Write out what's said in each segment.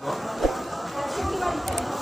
先輩に。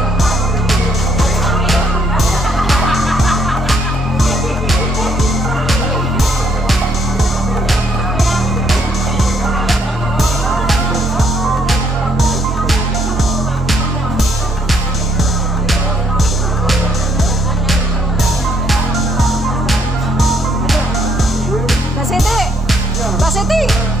Positive!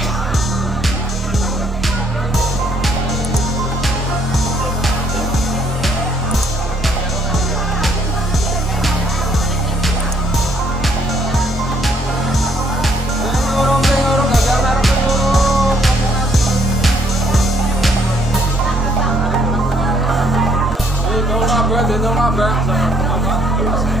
pneu não aberto.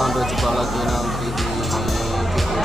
Lagi nanti di video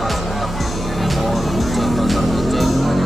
masih tetap di pasar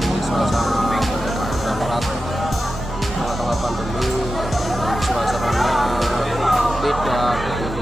di suasana ppkm darurat tengah-tengah pandemi dan suasananya tidak begitu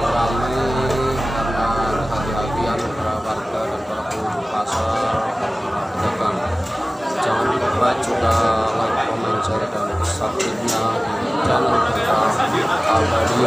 karena kehati-hatian para warga dan para pasar jangan lupa juga like, comment, share dan subscribe-nya channel kita Abadi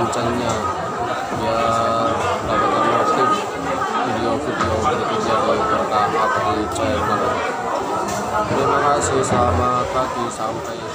loncengnya biar dapatkan notif video-video berikutnya di Berkah Abadi channel terima kasih selamat pagi sampai